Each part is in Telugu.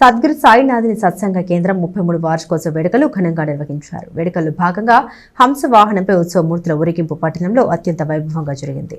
సద్గురు సాయినాథుని సత్సంగ కేంద్రం ముప్పై మూడు వార్షికోత్సవ వేడుకలు ఘనంగా నిర్వహించారు. వేడుకల్లో భాగంగా హంస వాహనంపై ఉత్సవమూర్తుల ఊరేగింపు పట్టణంలో అత్యంత వైభవంగా జరిగింది.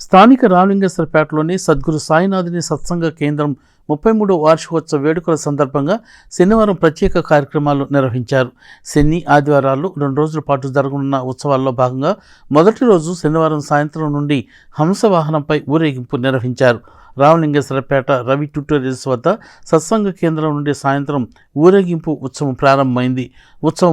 స్థానిక రామలింగేశ్వరపేటలోని సద్గురు సాయినాథుని సత్సంగ కేంద్రం ముప్పై మూడో వార్షికోత్సవ వేడుకల సందర్భంగా శనివారం ప్రత్యేక కార్యక్రమాలు నిర్వహించారు. శని ఆదివారాలు రెండు రోజుల పాటు జరగనున్న ఉత్సవాల్లో భాగంగా మొదటి రోజు శనివారం సాయంత్రం నుండి హంస వాహనంపై ఊరేగింపు నిర్వహించారు. రామలింగేశ్వరపేట రవి ట్యూటోరియల్స్ వద్ద సత్సంగ కేంద్రం నుండి సాయంత్రం ఊరేగింపు ఉత్సవం ప్రారంభమైంది. ఉత్సవ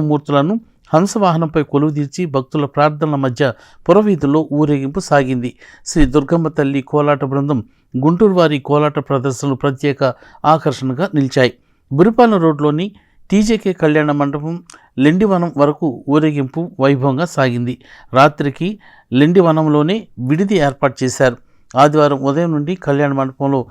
మూర్తులను హంసవాహనంపై కొలువుదీర్చి భక్తుల ప్రార్థనల మధ్య పురవీధుల్లో ఊరేగింపు సాగింది. శ్రీ దుర్గమ్మ తల్లి కోలాట బృందం గుంటూరు వారి కోలాట ప్రదర్శనలు ప్రత్యేక ఆకర్షణగా నిలిచాయి. బురిపాలెం రోడ్లోని టీజేకే కళ్యాణ మండపం లెండివనం వరకు ఊరేగింపు వైభవంగా సాగింది. రాత్రికి లెండివనంలోనే విడిది ఏర్పాటు చేశారు. ఆదివారం ఉదయం నుండి కళ్యాణ మండపంలో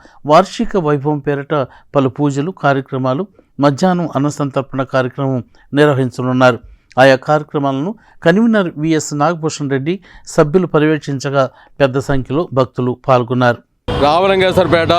వార్షిక వైభవం పేరిట పలు పూజలు కార్యక్రమాలు మధ్యాహ్నం అన్నసంతర్పణ కార్యక్రమం నిర్వహించనున్నారు. ఆయా కార్యక్రమాలను కన్వీనర్ విఎస్ నాగభూషణ్ రెడ్డి సభ్యులు పర్యవేక్షించగా పెద్ద సంఖ్యలో భక్తులు పాల్గొన్నారు. Ramalingeswarapeta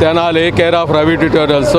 Tenali care of Ravi tutorials.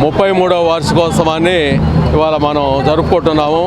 ముప్పై మూడవ వార్షికోత్సవాన్ని ఇవాళ మనం జరుపుకుంటున్నాము.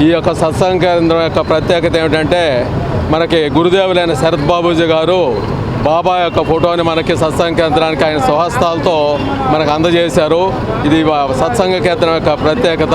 ఈ యొక్క సత్సంగ కేంద్రం యొక్క ప్రత్యేకత ఏమిటంటే మనకి గురుదేవులైన శరత్ బాబూజీ గారు బాబా యొక్క ఫోటోని మనకి సత్సంగ కేంద్రానికి ఆయన స్వహస్తాలతో మనకు అందజేశారు. ఇది వా- సత్సంగ కేంద్రం యొక్క ప్రత్యేకత.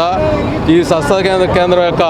ఈ సత్సంగ కేంద్ర కేంద్రం యొక్క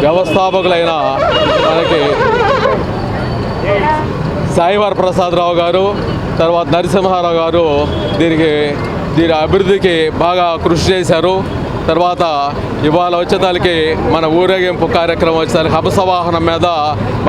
వ్యవస్థాపకులైన మనకి సాయివార ప్రసాదరావు గారు తర్వాత నరసింహారావు గారు దీనికి దీని అభివృద్ధికి బాగా కృషి చేశారు. తర్వాత ఇవాళ వచ్చేదానికి మన ఊరేగింపు కార్యక్రమం వచ్చేదానికి హంసవాహనం మీద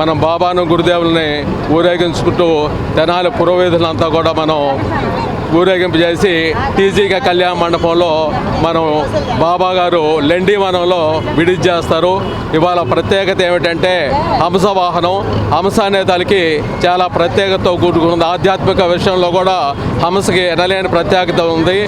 మనం బాబాను గురుదేవుల్ని ఊరేగించుకుంటూ తెనాలి పురోవేదులంతా కూడా మనం ఊరేగింపు చేసి టీజీగా కళ్యాణ మండపంలో మనం బాబా గారు లెండి వనంలో విడిది చేస్తారు. ఇవాళ ప్రత్యేకత ఏమిటంటే హంస వాహనం. హంస అనే దానికి చాలా ప్రత్యేకత కూడుకుంది ఆధ్యాత్మిక విషయంలో కూడా హంసకి ఎనలేని ప్రత్యేకత ఉంది.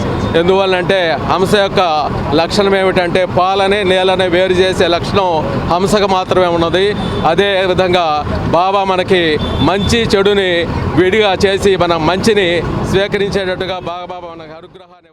ఎందువల్లంటే హంస యొక్క లక్షణం ఏమిటంటే పాలని నీళ్ళని వేరు చేసే లక్షణం హంసకు మాత్రమే ఉన్నది. అదే విధంగా బాబా మనకి మంచి చెడుని విడిగా చేసి మనం మంచిని స్వీకరించేటట్టుగా బాగా బాబా మనకు అనుగ్రహాన్ని